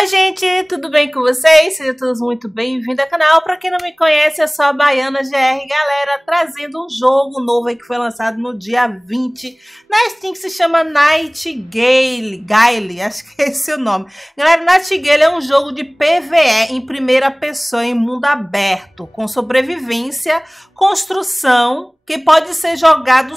Oi, gente, tudo bem com vocês? Sejam todos muito bem-vindos ao canal. Para quem não me conhece, eu sou a Baiana GR, galera, trazendo um jogo novo aí que foi lançado no dia 20 na Steam, que se chama Nightingale, Gale, acho que é esse o nome. Galera, Nightingale é um jogo de PvE em primeira pessoa, em mundo aberto, com sobrevivência, construção, que pode ser jogado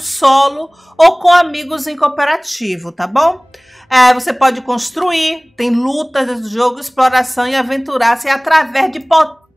solo ou com amigos em cooperativo, tá bom? É, você pode construir, tem lutas dentro do jogo, exploração e aventurar-se através de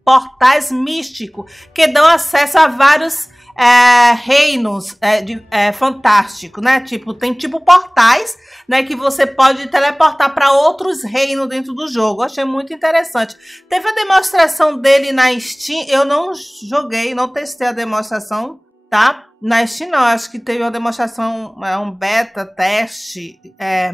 portais místicos que dão acesso a vários é, reinos é, de, é, fantásticos, né? Tipo, tem tipo portais, né? Que você pode teleportar para outros reinos dentro do jogo. Achei muito interessante. Teve a demonstração dele na Steam. Eu não joguei, não testei a demonstração, tá? Na não, acho que teve uma demonstração, é, um beta, teste é,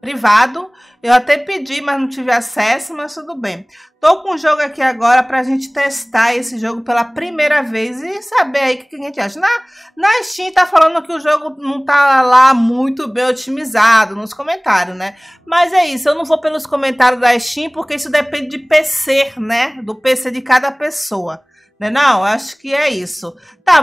privado. Eu até pedi, mas não tive acesso, mas tudo bem. Tô com o jogo aqui agora pra gente testar esse jogo pela primeira vez e saber aí o que a gente acha. Na, na Steam tá falando que o jogo não tá lá muito bem otimizado nos comentários, né? Mas é isso, eu não vou pelos comentários da Steam porque isso depende de PC, né? Do PC de cada pessoa. Né não? Acho que é isso. Tá,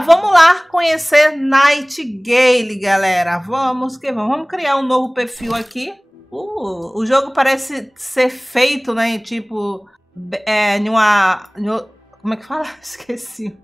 vamos lá conhecer Nightingale, galera. Vamos que vamos. Vamos criar um novo perfil aqui. Uh, o jogo parece ser feito, né? Tipo, é, numa, numa. Como é que fala? Esqueci.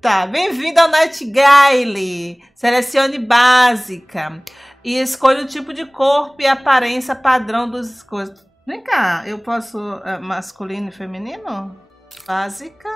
Tá, bem-vindo ao Nightingale. Selecione básica. E escolha o tipo de corpo e aparência padrão dos coisas. Vem cá, eu posso é, masculino e feminino? Básica.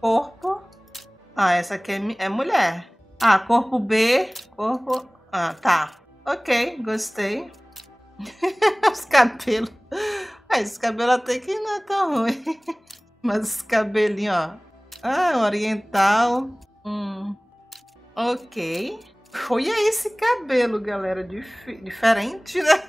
Corpo. Ah, essa aqui é, é mulher. Ah, corpo B. Corpo. Ah, tá. Ok, gostei. os cabelos. Ah, esse cabelo até que não é tão ruim. Mas os cabelinhos, ó. Ah, oriental. Hum. Ok. Olha esse cabelo, galera. Dif diferente, né?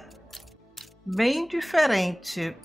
Bem diferente.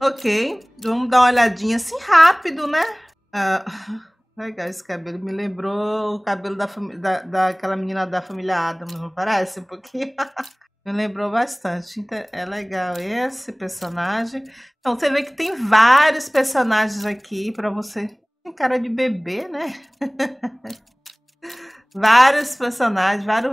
Ok. Vamos dar uma olhadinha assim rápido, né? Ah, legal esse cabelo. Me lembrou o cabelo da, da, daquela menina da família Adams, não parece? Um pouquinho. Me lembrou bastante. É legal esse personagem. Então, você vê que tem vários personagens aqui para você. Tem cara de bebê, né? vários personagens, vários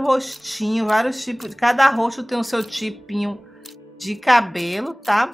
rostinhos, vários tipos. Cada rosto tem o seu tipinho de cabelo, tá?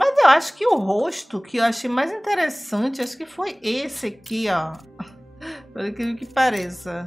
Mas eu acho que o rosto que eu achei mais interessante, acho que foi esse aqui, ó. Por incrível que pareça.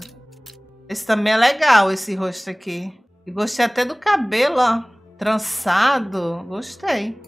Esse também é legal, esse rosto aqui. E gostei até do cabelo, ó. Trançado. Gostei.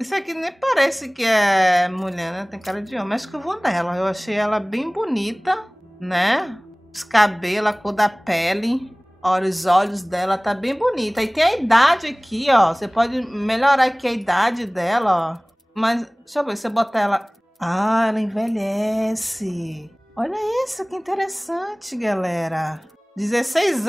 Isso aqui nem parece que é mulher, né? Tem cara de homem. Acho que eu vou nela. Eu achei ela bem bonita, né? Os cabelos, a cor da pele. Olha, os olhos dela tá bem bonita. E tem a idade aqui, ó. Você pode melhorar aqui a idade dela, ó. Mas, deixa eu ver, você botar ela... Ah, ela envelhece. Olha isso, que interessante, galera. 16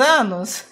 anos.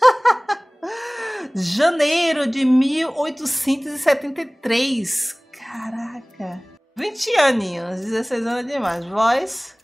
Janeiro de 1873. Caraca. 20 aninhos, 16 anos demais. Voz.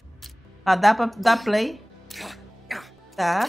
Ah, dá pra dar play. Tá.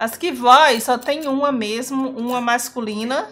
As que voz só tem uma mesmo, uma masculina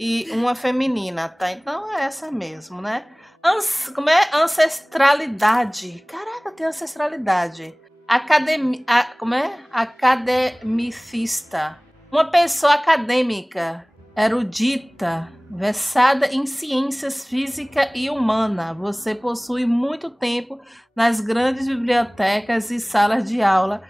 e uma feminina, tá? Então é essa mesmo, né? Ans como é? Ancestralidade. Caraca, tem ancestralidade. Academi a, como é? Academicista. Uma pessoa acadêmica, erudita, versada em ciências física e humana. Você possui muito tempo nas grandes bibliotecas e salas de aula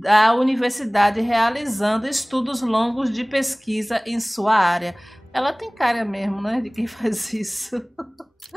da universidade realizando estudos longos de pesquisa em sua área. Ela tem cara mesmo, né, de quem faz isso.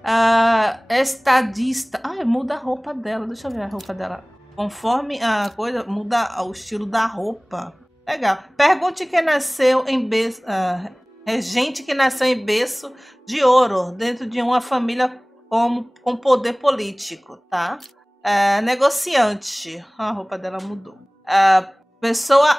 uh, estadista. Ah, muda a roupa dela. Deixa eu ver a roupa dela. Conforme a coisa, muda o estilo da roupa. Legal. Pergunte quem nasceu em berço. Uh, é gente que nasceu em berço de ouro, dentro de uma família com, com poder político, tá? Uh, negociante. A roupa dela mudou. Uh, pessoa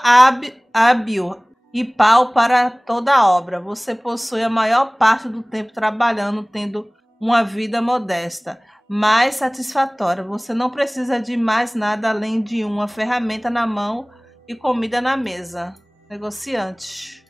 hábil e pau para toda a obra. Você possui a maior parte do tempo trabalhando, tendo uma vida modesta mais satisfatória. Você não precisa de mais nada além de uma ferramenta na mão e comida na mesa. Negociante.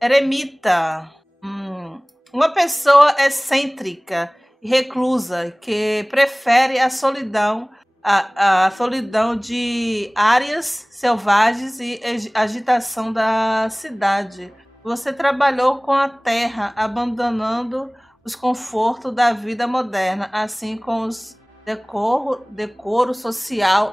Eremita. Hum, Uma pessoa excêntrica reclusa que prefere a solidão, a, a solidão de áreas selvagens e agitação da cidade. Você trabalhou com a terra, abandonando os confortos da vida moderna, assim como os decoro, decoro social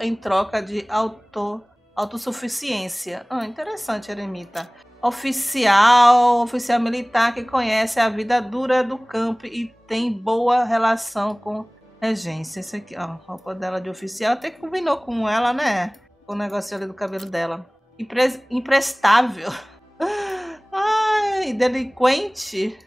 em troca de auto, autossuficiência. Ah, interessante, Eremita. Oficial, oficial militar que conhece a vida dura do campo e tem boa relação com regência. Esse aqui, ó, a roupa dela de oficial até que combinou com ela, né? Com o negócio ali do cabelo dela. Impre imprestável. Ai, delinquente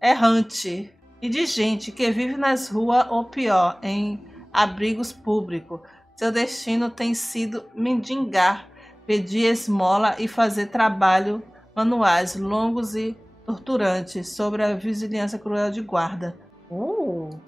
errante e de gente que vive nas ruas ou pior, em abrigos públicos. Seu destino tem sido mendigar, pedir esmola e fazer trabalho manuais longos e torturantes sobre a vizinhança cruel de guarda. Uh.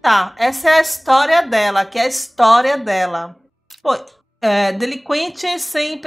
Tá, essa é a história dela, que é a história dela. Pô, é, delinquente sem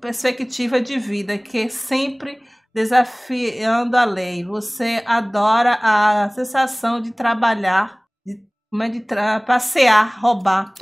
perspectiva de vida, que sempre desafiando a lei. Você adora a sensação de trabalhar, de, é de tra passear, roubar.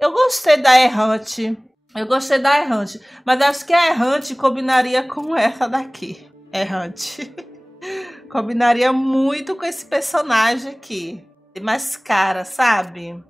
Eu gostei da errante. Eu gostei da errante, mas acho que a errante combinaria com essa daqui. Errante. combinaria muito com esse personagem aqui. Tem mais cara, sabe?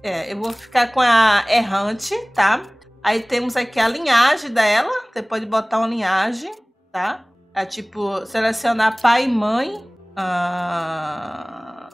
É, eu vou ficar com a errante, tá? Aí temos aqui a linhagem dela. Você pode botar uma linhagem, tá? É tipo, selecionar pai e mãe. Ah...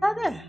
Cadê?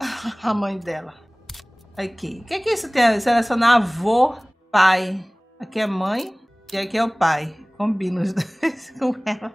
A mãe dela. Aqui. O que, que isso tem? Selecionar avô, pai. Aqui é mãe e aqui é o pai. Combina os dois com ela.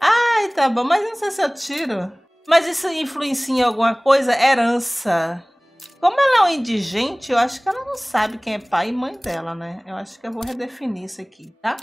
Ai, tá bom. Mas não sei se eu tiro. Mas isso influencia em alguma coisa? Herança. Como ela é um indigente, eu acho que ela não sabe quem é pai e mãe dela, né? Eu acho que eu vou redefinir isso aqui, tá?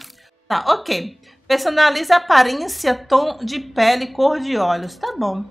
Tá, ok. Personalize a aparência, tom de pele, cor de olhos. Tá bom.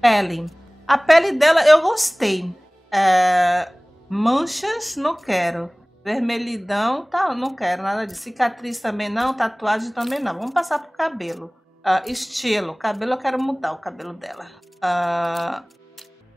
Pele. A pele dela eu gostei. É... Manchas, não quero. Vermelhidão, tá, não quero nada de cicatriz também não, tatuagem também não. Vamos passar pro cabelo. Uh, estilo, cabelo eu quero mudar o cabelo dela. Uh,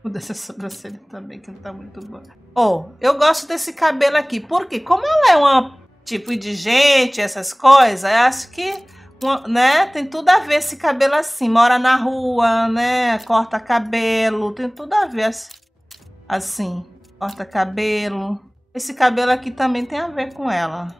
Muda essa sobrancelha também, que não tá muito boa. Oh, eu gosto desse cabelo aqui. Porque como ela é uma tipo indigente, essas coisas, eu acho que né, tem tudo a ver esse cabelo assim. Mora na rua, né? Corta cabelo, tem tudo a ver assim. Corta cabelo. Esse cabelo aqui também tem a ver com ela.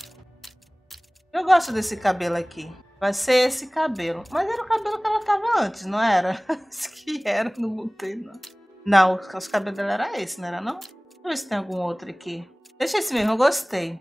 Eu gosto desse cabelo aqui. Vai ser esse cabelo. Mas era o cabelo que ela tava antes, não era? Acho que era, não mudei não. Não, os cabelos dela era esse, não era não? Deixa eu ver se tem algum outro aqui. Deixa esse mesmo, eu gostei.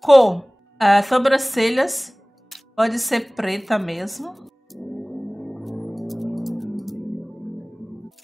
Cor. Uh, sobrancelhas. Pode ser preta mesmo.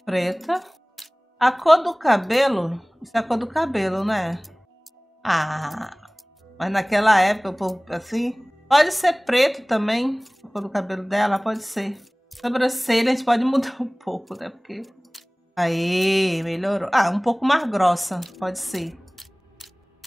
Preta. A cor do cabelo. Isso é a cor do cabelo, né? Ah. Mas naquela época, assim. Pode ser preto também. A cor do cabelo dela, pode ser. Sobrancelha, a gente pode mudar um pouco, né? Porque Aí, melhorou. Ah, um pouco mais grossa, pode ser.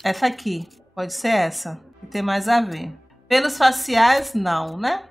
Essa aqui, pode ser essa, que tem mais a ver. Pelos faciais, não, né?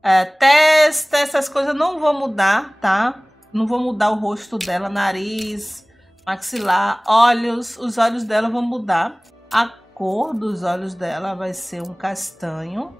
É, testa, essas coisas não vou mudar, tá? Não vou mudar o rosto dela, nariz, maxilar, olhos. Os olhos dela vão mudar. A cor dos olhos dela vai ser um castanho.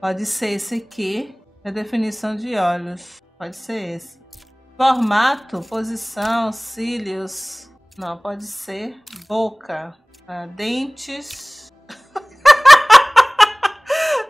Pode ser esse aqui. A definição de olhos. Pode ser esse. Formato, posição, cílios. Não, pode ser boca, ah, dentes.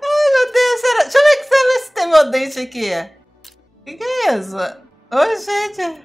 Ai, meu Deus, será? deixa eu ver, deixa eu ver se tem meu dente aqui. O que, que é isso? Oi, gente.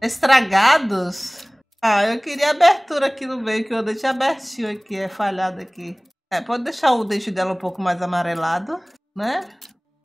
Estragados? Ah, eu queria abertura aqui no meio, que o dente abertinho aqui, é falhado aqui. É, pode deixar o dente dela um pouco mais amarelado, né?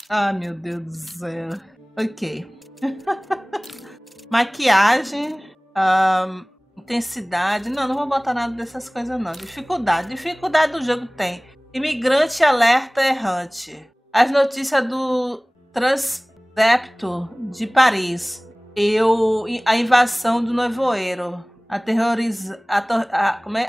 Ah, meu Deus do céu. Ok. Maquiagem, um, intensidade. Não, não vou botar nada dessas coisas, não. Dificuldade. Dificuldade do jogo tem. Imigrante alerta errante. As notícias do Transdepto de Paris. Eu, a invasão do nevoeiro. aterroriza, ator, a, é?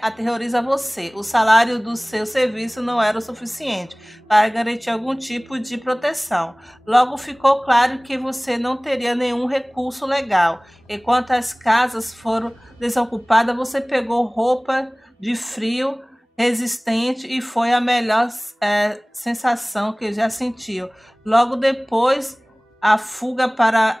aterroriza você. O salário do seu serviço não era o suficiente para garantir algum tipo de proteção. Logo ficou claro que você não teria nenhum recurso legal. Enquanto as casas foram desocupadas, você pegou roupa de frio resistente e foi a melhor é, sensação que já sentiu. Logo depois, a fuga para a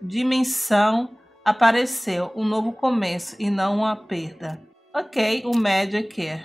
dimensão apareceu um novo começo e não uma perda. Ok, o médio aqui.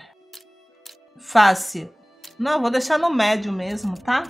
Fácil. Não, vou deixar no médio mesmo, tá?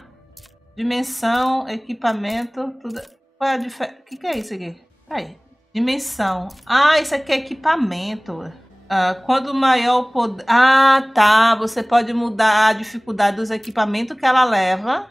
Dimensão, equipamento, tudo. Qual é a diferença? O que, que é isso aqui? Aí. Dimensão. Ah, isso aqui é equipamento. Ah, quando maior o poder. Ah, tá. Você pode mudar a dificuldade dos equipamentos que ela leva.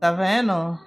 Tá vendo?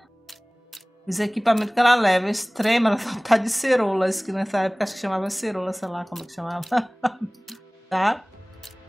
os equipamentos que ela leva, extrema, ela tá de cerolas, que nessa época acho que chamava cerola, sei lá como que chamava. tá?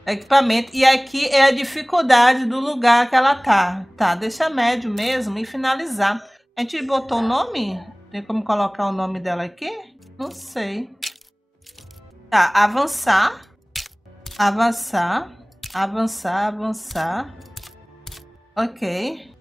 Equipamento. E aqui é a dificuldade do lugar que ela tá. Tá, deixa médio mesmo e finalizar. A gente botou o nome? Tem como colocar o nome dela aqui? Não sei. Tá, avançar. Avançar. Avançar, avançar. Ok.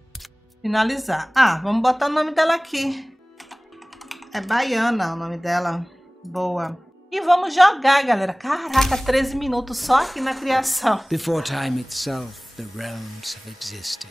Finalizar. Ah, vamos botar o nome dela aqui. É Baiana o nome dela. Boa. E vamos jogar, galera. Caraca, 13 minutos só aqui na criação. Before time itself, the realms have existed.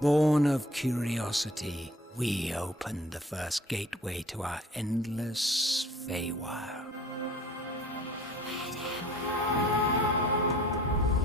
Born of curiosity, we opened the first gateway to our endless Feywild.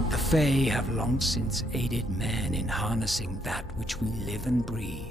The Fae have long since aided man in harnessing that which we live and breathe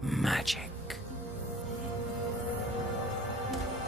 magic.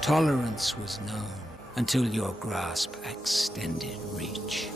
Tolerance was known until your grasp extended reach.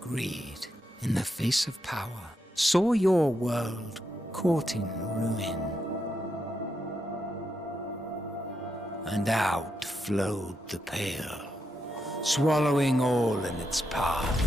Greed, in the face of power, saw your world caught in ruin. And out flowed the pale swallowing all in its path.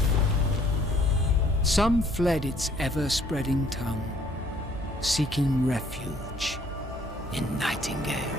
Some fled its ever-spreading tongue, seeking refuge in Nightingale.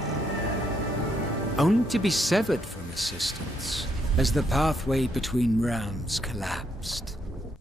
Only to be severed from assistance as the pathway between realms collapsed.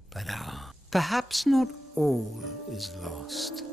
But ah, perhaps not all is lost.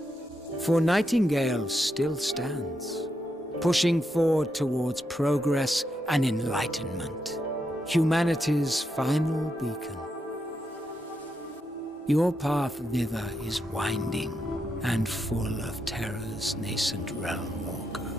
For Nightingale still stands, pushing forward towards progress and enlightenment humanity's final beacon. Your path thither is winding and full of terror's nascent realm walker.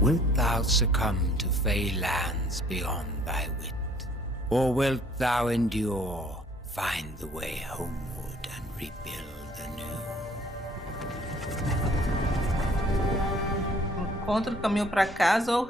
Wilt thou succumb to fey lands beyond thy wit? Or wilt thou endure, find the way homeward and rebuild anew? Encontre o caminho para casa ou,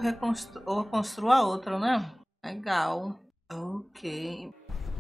ou construa outro, né? Legal. Ok.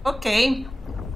Ok.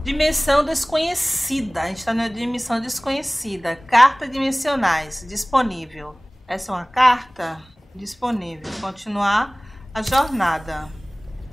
Dimensão desconhecida. A gente está na dimensão desconhecida. Carta dimensionais. Disponível. Essa é uma carta disponível. Continuar a jornada.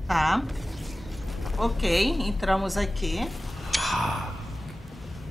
Tá. Ok. Entramos aqui.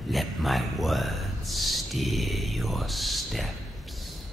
Let my words steer your steps.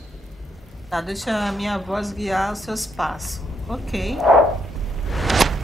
Tá, deixa a minha voz guiar os seus passos. Ok.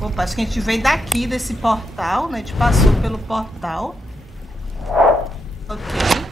Opa, acho que a gente veio daqui desse portal, né? A gente passou pelo portal. Ok.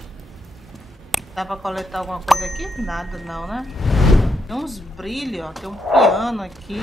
Dá pra coletar alguma coisa aqui? Nada não, né? Tem uns brilhos, ó. Tem um piano aqui.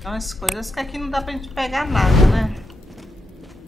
Tem umas coisas que aqui não dá pra gente pegar nada, né?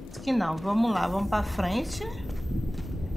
Acho que não. Vamos lá, vamos pra frente.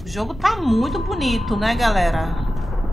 O jogo tá muito bonito, né, galera?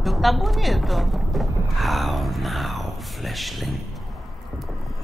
O jogo tá bonito. How now, fleshling?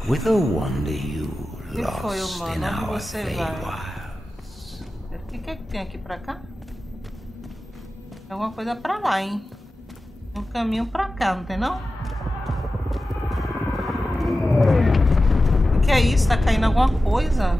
Whither wander you lost in our Feywilds? O que, que é que tem aqui pra cá? Tem alguma coisa pra lá, hein? Tem um caminho pra cá, não tem não? O que é isso? Tá caindo alguma coisa?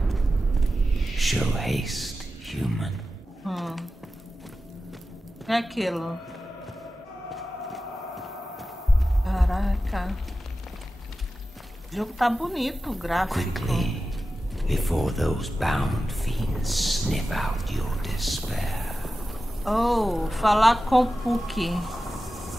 Show haste, human. Hum. É aquilo. Caraca. O jogo tá bonito, o gráfico. Quickly, before those bound fiends sniff out your despair. Oh, falar com Puck.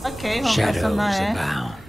Ok, vamos Shadows abound.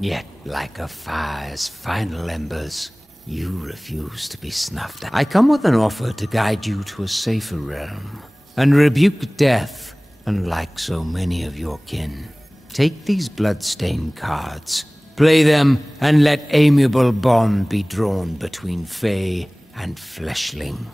Yet, like a fire's final embers, you refuse to be snuffed out. I come with an offer to guide you to a safer realm, and rebuke death, unlike so many of your kin. Take these bloodstained cards, play them, and let amiable bond be drawn between Fae and Fleshling.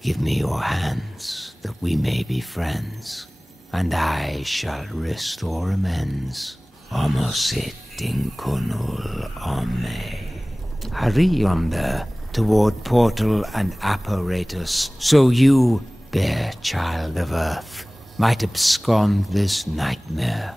Give me your hands, that we may be friends, and I shall restore amends. Amosit inconul ame. Hurry yonder, toward portal and apparatus, so you, bare child of earth, might abscond this nightmare.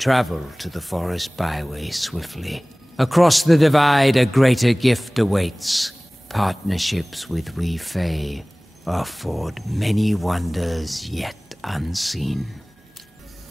Travel to the forest byway swiftly. Across the divide, a greater gift awaits. Partnerships with we Fae afford many wonders yet unseen.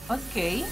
Ok.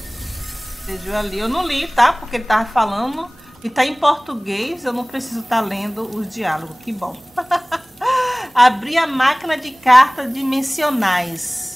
Viu ali. Eu não li, tá? Porque ele tava falando. E tá em português, eu não preciso estar tá lendo os diálogos. Que bom. Abrir a máquina de cartas dimensionais.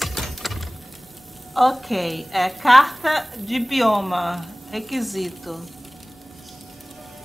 Ok. É carta de bioma. Requisito.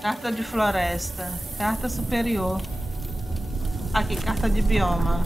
Carta de floresta. Carta superior. Aqui, carta de bioma.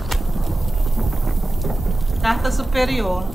Carta superior.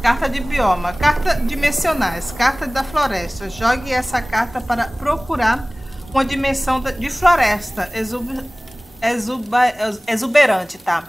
Carta de bioma. Carta dimensionais. Carta da floresta. Jogue essa carta para procurar uma dimensão de floresta exuber, exuber, exuberante, tá?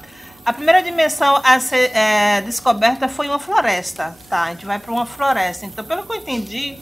A primeira dimensão a ser é, descoberta foi uma floresta, tá? A gente vai para uma floresta. Então, pelo que eu entendi,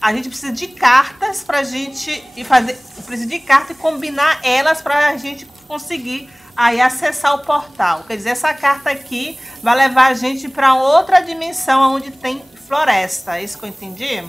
a gente precisa de cartas para a gente e fazer, precisa de carta e combinar elas para a gente conseguir aí acessar o portal. Quer dizer, essa carta aqui vai levar a gente para outra dimensão onde tem floresta. É isso que eu entendi?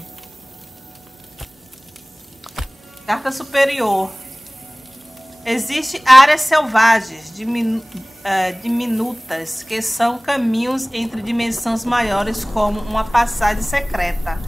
Carta superior. Existem áreas selvagens diminu uh, diminutas que são caminhos entre dimensões maiores como uma passagem secreta.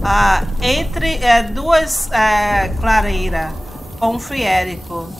Uh, entre uh, duas uh, clareiras com um friérico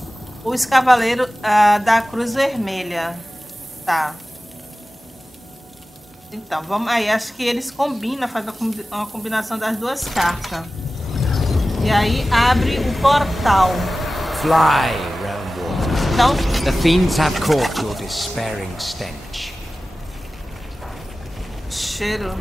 os Cavaleiros uh, da Cruz Vermelha. Tá. Então, vamos aí. Acho que eles combinam, faz uma combinação das duas cartas. E aí abre o portal. Fly, Realm Então, The fiends have caught your despairing stench. Cheiro.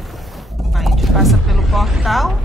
A gente passa pelo portal.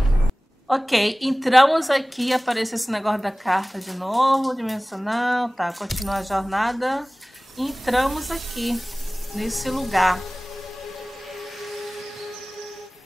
Ok, entramos aqui, aparece esse negócio da carta de novo, dimensional, tá, continua a jornada. Entramos aqui, nesse lugar.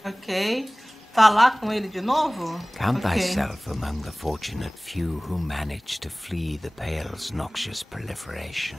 Ok, falar com ele de novo? Count okay. thyself among the fortunate few who managed to flee the Pale's noxious proliferation.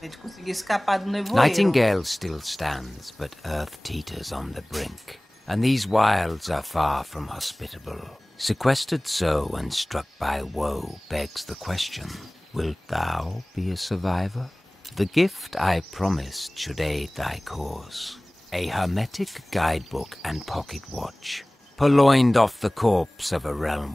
A gente conseguiu escapar do. Nightingale still stands, but Earth teeters on the brink. and these wilds are far from hospitable. Sequestered so and struck by woe begs the question, wilt thou be a survivor? The gift I promised should aid thy cause. A hermetic guidebook and pocket watch, purloined off the corpse of a realm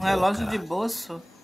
walker.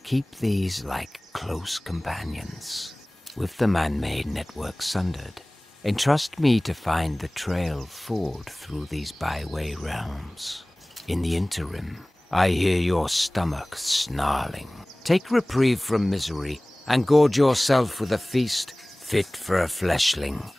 Keep these like close companions. With the man-made network sundered, Entrust me to find the trail forward through these byway realms. In the interim, I hear your stomach snarling. Take reprieve from misery and gorge yourself with a feast fit for a fleshling.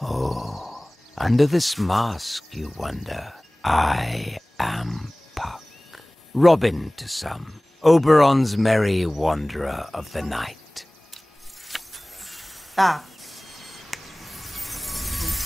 Oh, under this mask, you wonder, I am Puck. Robin to some, Oberon's merry wanderer of the night. Ah,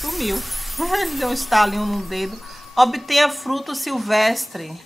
Sumiu. Deu um estalinho no dedo. Obtenha fruto silvestre.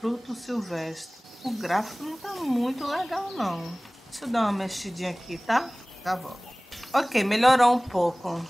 Fruto silvestre. O gráfico não tá muito legal, não. Deixa eu dar uma mexidinha aqui, tá? Tá bom. Ok, melhorou um pouco.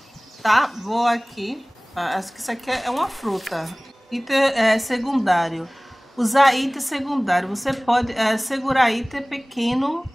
Tá? Vou aqui. Ah, acho que isso aqui é uma fruta. Item é, secundário. Usar item secundário. Você pode é, segurar item pequeno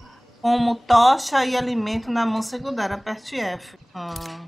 como tocha e alimento na mão secundária. Aperte F. Hum.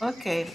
Ok.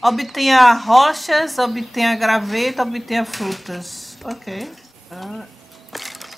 Obtenha rochas, obtenha graveta, obtenha frutas. Ok. Ah,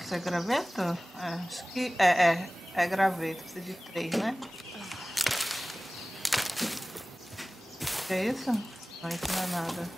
isso é graveta? É, acho que é, é, é graveta. Precisa de três, né? É isso? Não, isso não é nada.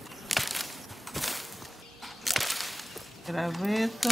Graveta.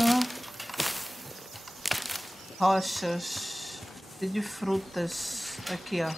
rochas de frutas. Aqui, ó.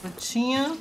Frutinha.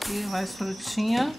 Aqui mais frutinha.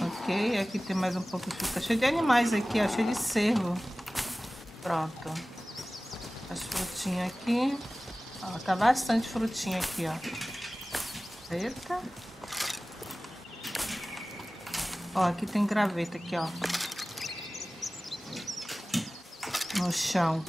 Ok, aqui tem mais um pouco de fruta. Cheio de animais aqui, ó. Cheio de cervo. Pronto. As frutinhas aqui. Ó, tá bastante frutinha aqui, ó. Eita. Ó, aqui tem graveta aqui, ó. No chão.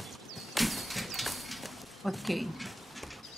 Ok.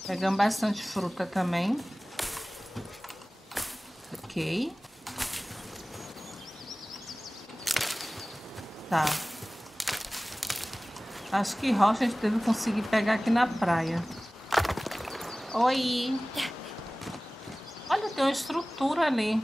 Pegamos bastante fruta também. Ok. Tá. Acho que rocha a gente deve conseguir pegar aqui na praia. Oi. Olha, tem uma estrutura ali.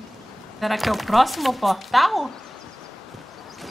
Será que é o próximo portal?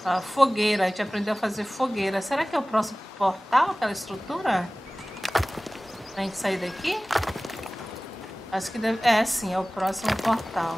A fogueira. A gente aprendeu a fazer fogueira. Será que é o próximo portal, aquela estrutura? Pra gente sair daqui? Acho que deve... É, sim. É o próximo portal.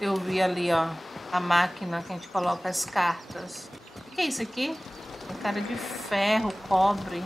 Eu vi ali, ó. A máquina que a gente coloca as cartas. O que é isso aqui? Uma cara de ferro, cobre.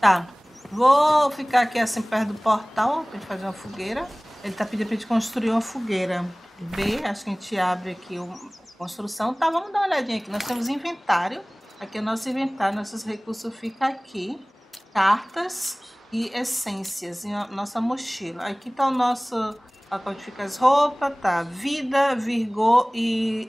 Tá. Vou ficar aqui assim perto do portal pra gente fazer uma fogueira. Ele tá pedindo pra gente construir uma fogueira. B, acho que a gente abre aqui a construção. Tá, vamos dar uma olhadinha aqui. Nós temos inventário. Aqui é o nosso inventário, nossos recursos ficam aqui. Cartas e essências em nossa mochila. Aqui tá o nosso... Onde fica as roupas, tá? Vida, vigor e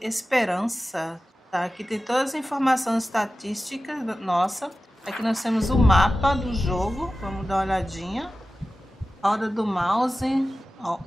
esperança. Tá? Aqui tem todas as informações estatísticas nossa. Aqui nós temos o mapa do jogo. Vamos dar uma olhadinha. Roda do mouse. Ó,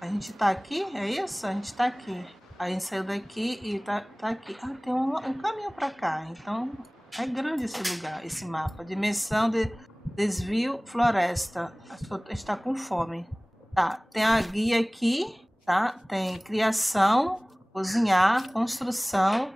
a gente tá aqui, é isso? A gente tá aqui. A gente saiu daqui e tá, tá aqui. Ah, tem um, um caminho para cá. Então, é grande esse lugar, esse mapa. Dimensão de desvio floresta. A gente está com fome. Tá, tem a guia aqui, tá? Tem criação, cozinhar, construção,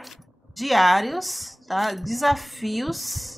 diários, tá? Desafios.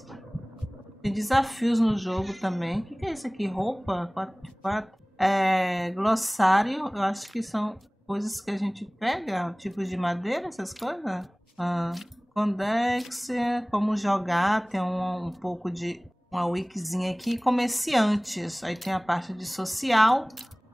Tem desafios no jogo também. O que, que é isso aqui? Roupa 4 4. É, glossário, eu acho que são coisas que a gente pega, tipos de madeira, essas coisas. Ah, Condex, como jogar, tem um, um pouco de uma wikizinha aqui. Comerciantes, aí tem a parte de social.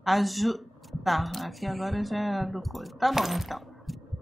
Aju tá, aqui agora já é do coisa. Tá bom, então.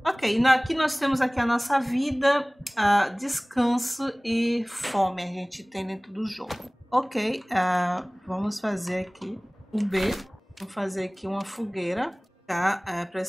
Ok, aqui nós temos aqui a nossa vida, uh, descanso e fome a gente tem dentro do jogo. Ok, uh, vamos fazer aqui o B. Vou fazer aqui uma fogueira, tá? É, pra...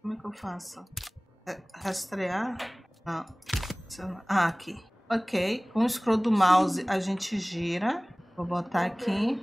Como é que eu faço? É, rastrear? Não. Ah, aqui. Ok, com o scroll do mouse a gente gira. Vou botar aqui.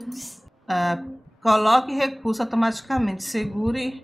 Uh, coloque recurso automaticamente. Segure.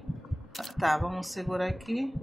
Tá, vamos segurar aqui.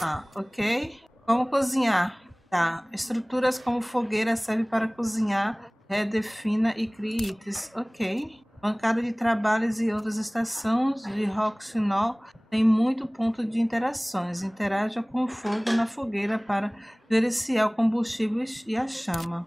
Ah, ok. Como cozinhar? Tá. Estruturas como fogueira serve para cozinhar. Redefina e crie itens. Ok. Bancada de trabalhos e outras estações de Roxinol tem muito ponto de interações. Interaja com o fogo na fogueira para gerenciar o combustível e a chama.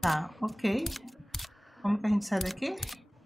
Tá, ok. Como que a gente sai daqui?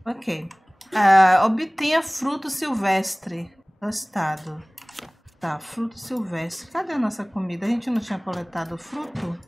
Ok. Uh, obtenha fruto silvestre tostado. Tá, fruto silvestre. Cadê a nossa comida? A gente não tinha coletado fruto?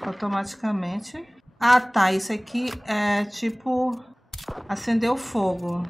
Automaticamente. Ah, tá. Isso aqui é tipo acender o fogo.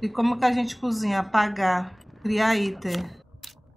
E como que a gente cozinha? Apagar. Criar item.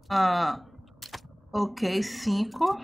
Ah, ok, cinco.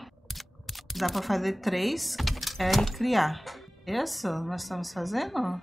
Dá para fazer três. É e criar. Isso, nós estamos fazendo?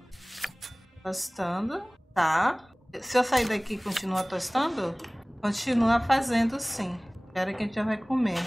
Tostando. Tá. Se eu sair daqui continuar tostando, continua fazendo sim. Espera que a gente já vai comer.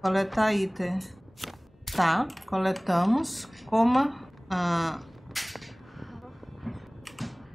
Coletar item. Tá, coletamos. Coma. Ah,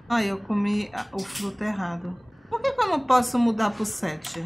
ah eu comi o fruto errado. Por que, que eu não posso mudar pro 7?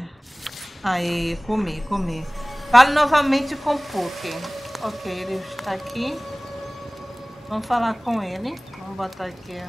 Aí, comi, comi. Fale novamente com o Puck. Ok, ele está aqui. Vamos falar com ele. Vamos I care.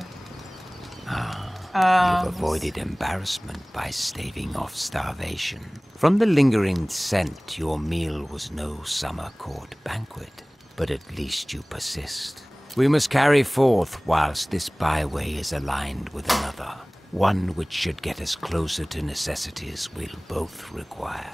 Ah, ah you've avoided embarrassment by staving off starvation. From the lingering scent, your meal was no summer court banquet, but at least you persist. We must carry forth whilst this byway is aligned with another. One which should get us closer to necessities we'll both require.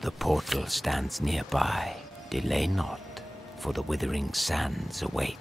The portal stands nearby. Delay not, for the withering sands await.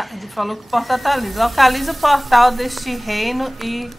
Tá, ele falou que o portal tá ali. Localize o portal deste reino e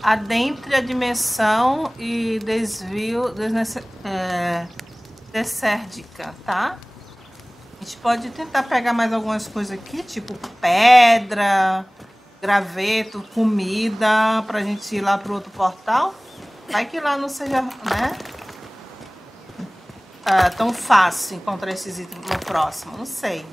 adentre a dimensão e desvio desnece, é, tá? A gente pode tentar pegar mais algumas coisas aqui, tipo pedra, graveto, comida, pra gente ir lá pro outro portal. Vai que lá não seja, né? Ah, tão fácil encontrar esses itens no próximo, não sei.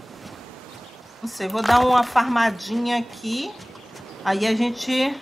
Não sei, vou dar uma farmadinha aqui. Aí a gente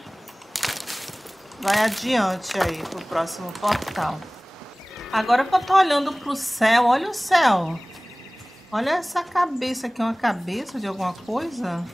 vai adiante aí pro próximo portal. Agora que eu tô olhando pro céu, olha o céu. Olha essa cabeça aqui, uma cabeça de alguma coisa.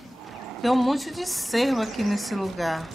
Tem um monte de cervo aqui nesse lugar.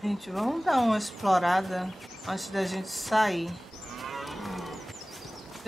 Gente, vamos dar uma explorada antes da gente sair.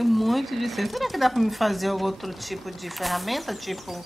Muito de ser. Será que dá pra me fazer algum outro tipo de ferramenta? Tipo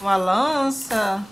uma lança?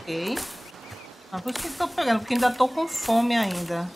Ok. Ah, por que tô pegando, porque ainda tô com fome ainda.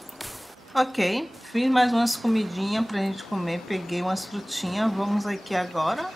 Ok. Fiz mais umas comidinhas pra gente comer. Peguei umas frutinhas. Vamos aqui agora.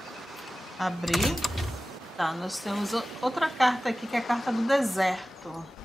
Abrir. Tá, nós temos outra carta aqui, que é a carta do deserto.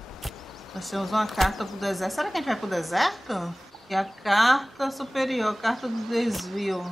Nós temos uma carta pro deserto. Será que a gente vai pro deserto? E a carta superior, carta do desvio.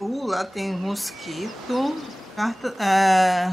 Uh, lá tem mosquito. Carta. É,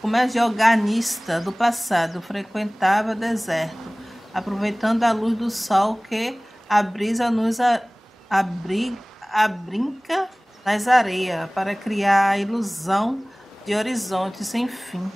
como é georganista do passado. Frequentava deserto. Aproveitando a luz do sol que a brisa nos a, abri, abrinca nas areias. Para criar a ilusão de horizonte sem fim.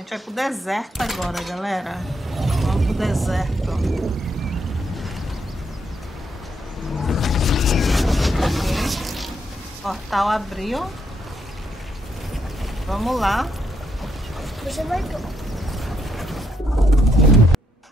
A gente vai pro deserto agora, galera. Vamos pro deserto. Portal abriu. Vamos lá. Você vai.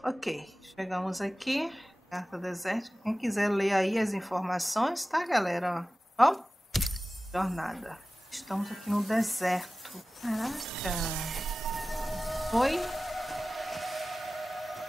Ok, chegamos aqui. Carta deserto. Quem quiser ler aí as informações, tá, galera? Ó, jornada. Estamos aqui no deserto. Caraca. Foi.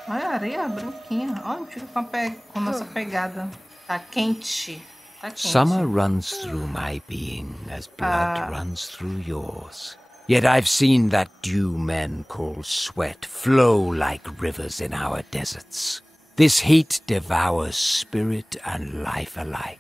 Olha a areia branquinha. Olha, fica com pe... com a nossa pegada. Tá quente. Tá quente. Summer runs through my being as blood Ah. runs through yours. Yet I've seen that dew men call sweat flow like rivers in our deserts. This heat devours spirit and life alike.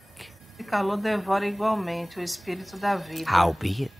Esse calor devora igualmente o espírito da vida. Howbeit,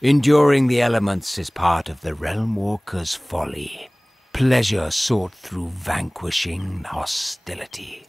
enduring the elements is part of the Realm Walker's folly. Pleasure sought through vanquishing hostility.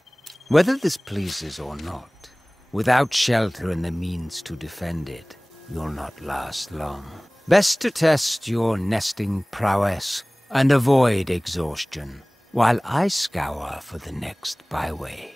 Whether this pleases or not, without shelter and the means to defend it, you'll not last long. Best to test your nesting prowess and avoid exhaustion, while I scour for the next byway.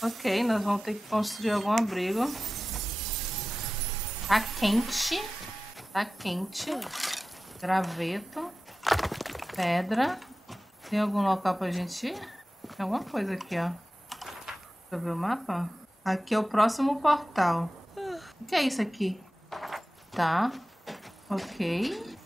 Ok, nós vamos ter que construir algum abrigo. Tá quente. Tá quente. Graveto. Pedra. Tem algum local pra gente ir? Tem alguma coisa aqui, ó. Deixa eu ver o mapa. Aqui é o próximo portal. O que é isso aqui? Tá. Ok.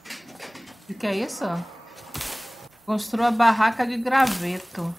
O que é isso? Construa barraca de graveto.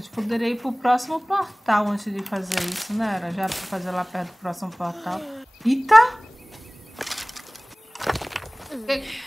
Gente poderia ir pro próximo portal antes de fazer isso, né? Era já pra fazer lá perto do próximo portal. Eita!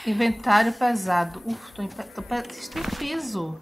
Inventário pesado. Uf, tô, tô pe- tem peso.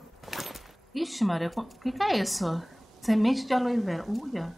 Ixi, Maria, o que, que é isso? Semente de aloe vera. Uia.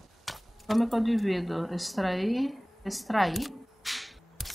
Como é que eu divido? Extrair. Extrair.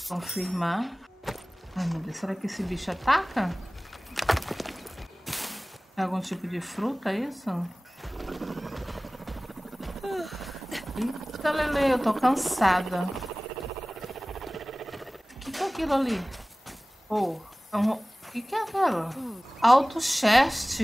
Confirmar. Ai, meu Deus. Será que esse bicho ataca? É algum tipo de fruta, é isso? Eita, Lele, eu tô cansada. O que, que é aquilo ali? Oh, é um... o que, que é aquilo? Alto chest.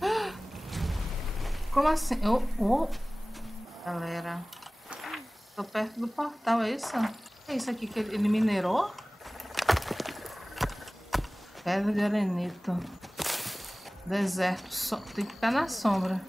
Como assim? Eu... Oh. Galera. Tô perto do portal, é isso? É isso aqui que ele minerou? Pedra de arenito. Deserto, so... tem que ficar na sombra.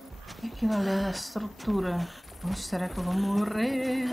Aquilo ali é a estrutura. Onde será que eu vou morrer?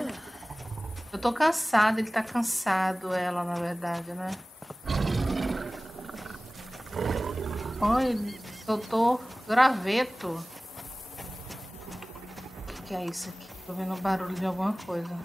Eu tô cansada, ele tá cansado, ela, na verdade, né? Olha, ele soltou graveto. O que, que é isso aqui? Tô vendo barulho de alguma coisa.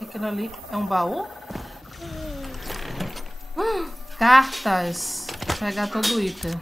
Aquilo ali é um baú? Cartas. Vou pegar todo o item.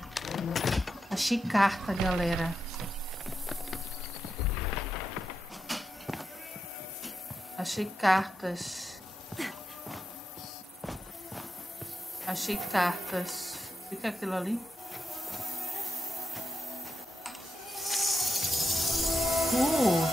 Achei carta, galera. Achei cartas. Achei cartas. Fica aquilo ali. Uh,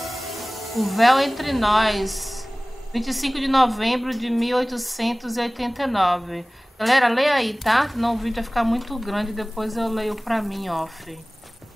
o véu entre nós. 25 de novembro de 1889. Galera, leia aí, tá? Não o vídeo vai ficar muito grande, depois eu leio pra mim, off.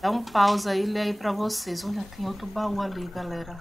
Dá um pausa aí e lê aí pra vocês. Olha, tem outro baú ali, galera.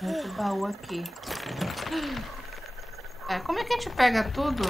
Tem outro baú aqui. É, como é que a gente pega tudo?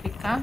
Ficar?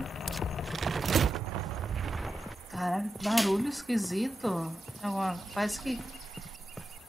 Caralho, barulho esquisito. Parece que...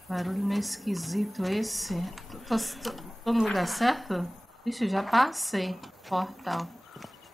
Barulho meio esquisito esse. Tô, tô, tô no lugar certo? Ixi, já passei. Portal.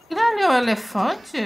Aquilo ali é o elefante?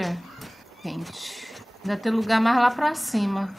Gente. Ainda tem lugar mais lá pra cima.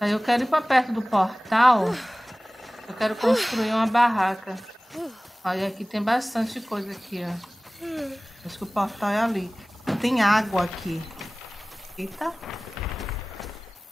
Aí eu quero ir pra perto do portal. Eu quero construir uma barraca. Olha, aqui tem bastante coisa aqui, ó. Acho que o portal é ali. Tem água aqui. Eita.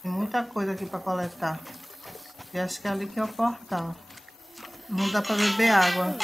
Tem muita coisa aqui pra coletar. E acho que é ali que é o portal. Não dá pra beber água.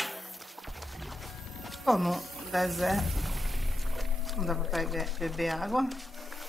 Pô, no deserto. Não dá pra pegar, beber água.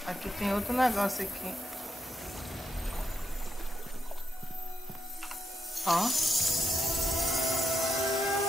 Aqui tem outro negócio aqui. Ó.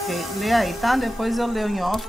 Ok, lê aí, tá? Depois eu leio em off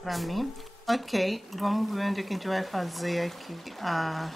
pra mim. Ok, vamos ver onde é que a gente vai fazer aqui a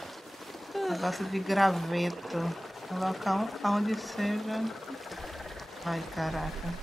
negócio de graveto. Colocar onde seja. Ai, caraca.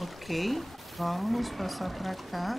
Ok, vamos passar pra cá.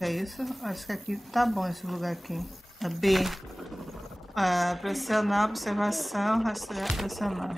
É isso? Acho que aqui tá bom esse lugar aqui. A B. Ah, pressionar, observação, rastrear, pressionar.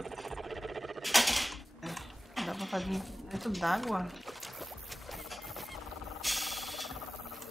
É, dá pra fazer dentro d'água?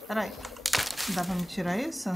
Peraí. Dá pra me tirar isso?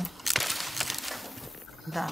Dá.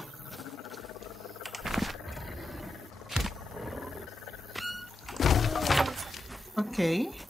Ok.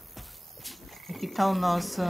O nosso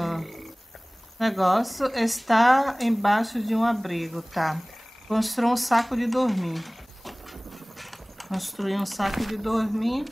negócio. Está embaixo de um abrigo, tá? Construir um saco de dormir. Construir um saco de dormir.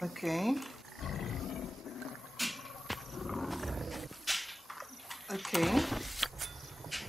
Ok. Ok.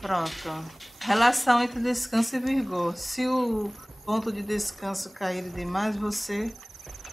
Pronto. Relação entre descanso e vigor. Se o ponto de descanso cair demais, você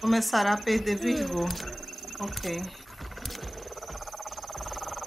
começará a perder vigor. Ok.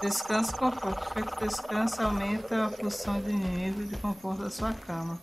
Descanso conforto. Feito descanso aumenta a função de nível de conforto da sua cama.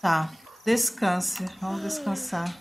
Tá. Descanse. Vamos descansar.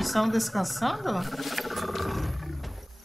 Estamos descansando?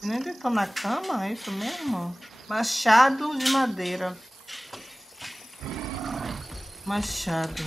Nem estou na cama, é isso mesmo? Machado de madeira. Machado.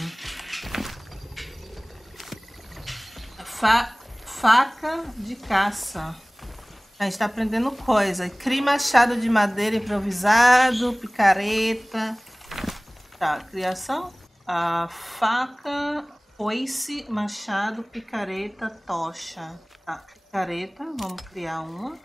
Fa faca de caça. A gente tá aprendendo coisa. Crie machado de madeira improvisado, picareta. Tá, criação. A faca, foice, machado, picareta, tocha. Tá, picareta, vamos criar uma.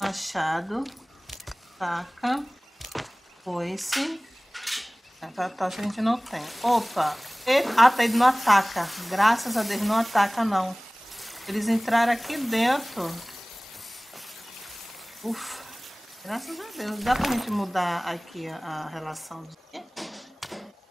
Machado, faca, foice. Essa tocha a gente não tem. Opa! E, ah, tá, ele não ataca. Graças a Deus, não ataca não. Eles entraram aqui dentro. Ufa. Graças a Deus. Dá pra gente mudar aqui a, a relação de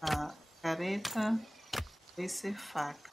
a careta, esse faca.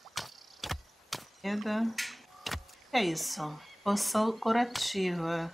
Esquerda. É isso. Poção curativa.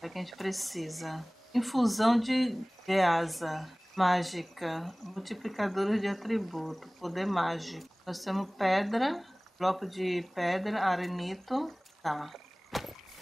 É que a gente precisa. Infusão de Geasa. Mágica. Multiplicadores de atributo. Poder mágico. Nós temos pedra Bloco de pedra, arenito. Tá.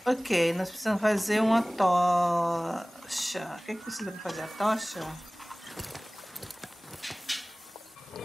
Ok, nós precisamos fazer uma tocha. O que, é que precisa para fazer a tocha?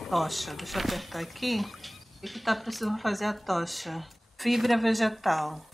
Tocha, deixa eu apertar aqui. O que, é que tá precisando fazer a tocha? Fibra vegetal.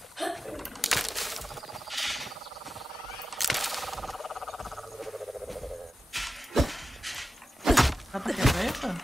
Dá pra quebrar isso?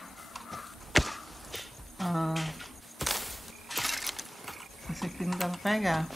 Ah. Esse aqui pegar.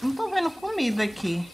Não tô vendo comida aqui.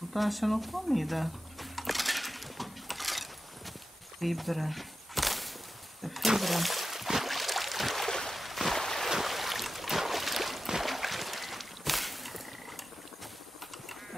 Não tô achando comida. Fibra. É fibra?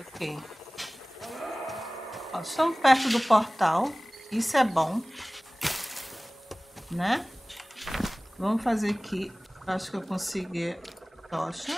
Ok. Ó, estamos perto do portal. Isso é bom. Né? Vamos fazer aqui. Acho que eu consegui tocha.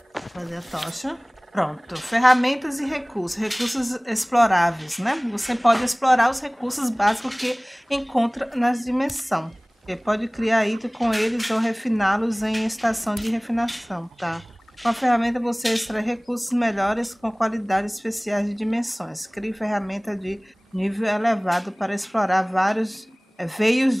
Fazer a tocha. Pronto. Ferramentas e recursos. Recursos exploráveis, né? Você pode explorar os recursos básicos que encontra nas dimensões. Você pode criar item com eles ou refiná-los em estação de refinação, tá? Com a ferramenta você extrai recursos melhores com qualidades especiais de dimensões. Crie ferramenta de nível elevado para explorar vários é, veios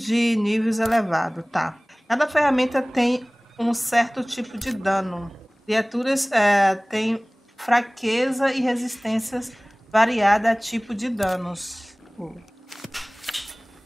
de níveis elevados, tá? Cada ferramenta tem um certo tipo de dano. Criaturas é, têm fraqueza e resistências variada a tipo de danos.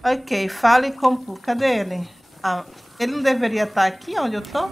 Ok, fale com... Cadê ele? Ah, ele não deveria estar aqui onde eu tô?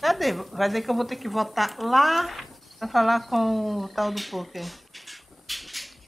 Cadê? Vai dizer que eu vou ter que voltar lá pra falar com o tal do poker.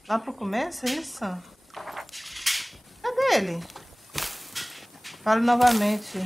Lá pro começo, é isso? Cadê ele? Fale novamente.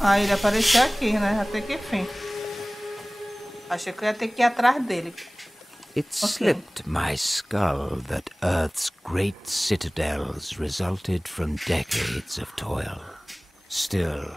Ah, ele apareceu aqui, né? Até que enfim. Achei que eu ia ter que ir atrás dele. It okay. slipped my skull that Earth's great citadels resulted from decades of toil. Still,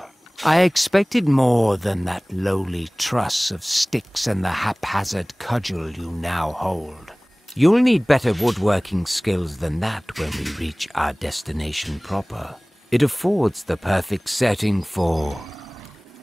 I expected more than that lowly truss of sticks and the haphazard cudgel you now hold. You'll need better woodworking skills than that when we reach our destination proper. It affords the perfect setting for...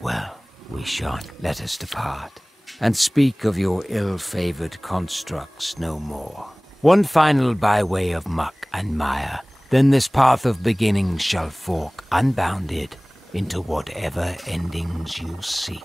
Well, we shan't let us depart, and speak of your ill-favoured constructs no more. One final by way of muck and mire, then this path of beginnings shall fork unbounded into whatever endings you seek.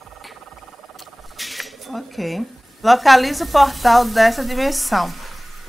Ok. Localize o portal dessa dimensão.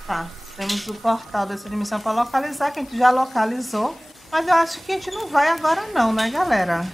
Tá, temos o portal dessa dimensão para localizar, que a gente já localizou. Mas eu acho que a gente não vai agora não, né, galera?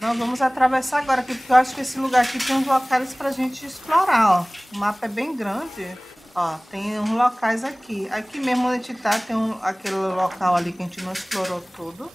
Nós vamos atravessar agora aqui, porque eu acho que esse lugar aqui tem uns locais pra gente explorar, ó. O mapa é bem grande. Ó, tem uns locais aqui. Aqui mesmo onde a gente tá, tem um, aquele local ali que a gente não explorou tudo.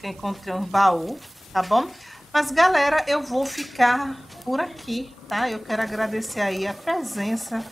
Que encontrei uns baús tá bom? Mas, galera, eu vou ficar por aqui, tá? Eu quero agradecer aí a presença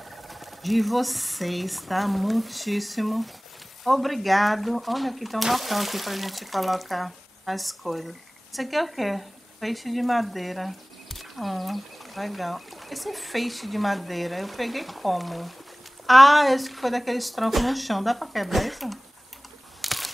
de vocês, tá? Muitíssimo obrigado. Olha, aqui tem um local aqui pra gente colocar as coisas. Isso aqui é o quê? Feixe de madeira. Hum, legal. Esse feixe de madeira, eu peguei como? Ah, esse que foi daqueles troncos no chão. Dá pra quebrar isso?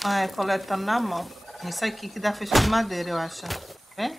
Ah, é coletando na mão. Isso aqui que dá feixe de madeira, eu acho. É?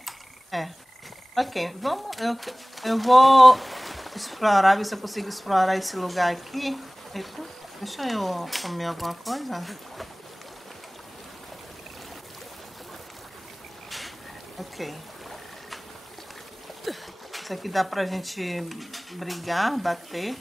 É. Ok, vamos... Eu, eu vou explorar, ver se eu consigo explorar esse lugar aqui. Eita, deixa eu comer alguma coisa. Ok. Isso aqui dá pra gente brigar, bater.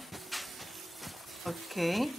Ok.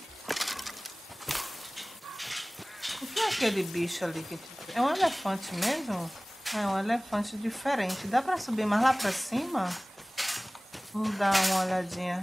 O que é aquele bicho ali que é um elefante mesmo? É um elefante diferente. Dá pra subir mais lá pra cima? Vamos dar uma olhadinha.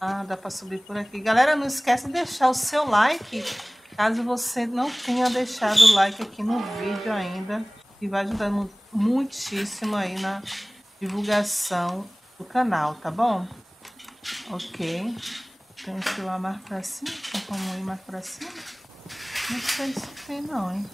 Ah, dá pra subir por aqui. Galera, não esquece de deixar o seu like, caso você não tenha deixado o like aqui no vídeo ainda. Que vai ajudar muitíssimo aí na divulgação do canal, tá bom? Ok. Tem ir lá mais pra cima. Tem como ir mais pra cima? Não sei se tem não, hein?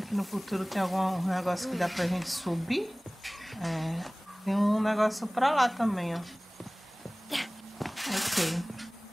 Aqui no futuro tem algum negócio que dá pra gente subir? É, tem um negócio pra lá também, ó. Ok.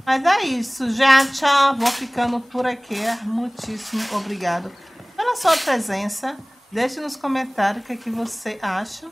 Mas é isso, gente. Vou ficando por aqui. Muitíssimo obrigado pela sua presença. Deixe nos comentários o que, é que você acha.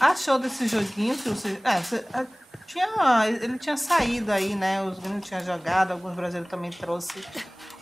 Achou desse joguinho que você. É, você tinha, ele tinha saído aí, né? Os meninos tinham jogado, alguns brasileiros também trouxe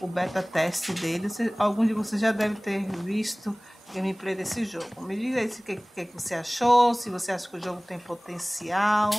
o beta teste dele. Alguns de vocês já devem ter visto gameplay desse jogo. Me diga aí o que, que, que você achou, se você acha que o jogo tem potencial.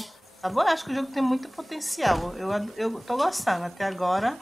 Tá bom? Eu acho que o jogo tem muito potencial. Eu, eu tô gostando. Até agora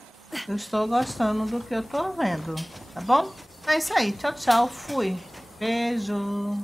eu estou gostando do que eu tô vendo. Tá bom? É isso aí. Tchau, tchau. Fui. Beijo.